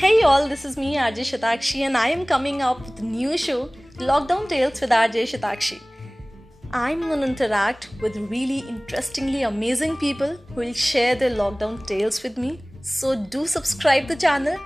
Hey all, this is me Ajay Shatakshi and I am coming up with a new show, Lockdown Tales with Ajay Shatakshi. I'm going to interact with really interestingly amazing people who will share their lockdown tales with me. So do subscribe the channel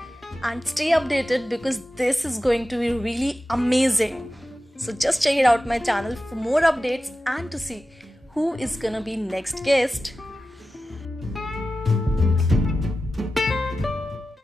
and stay updated because this is going to be really amazing. So just check it out my channel for more updates and to see who is gonna be next guest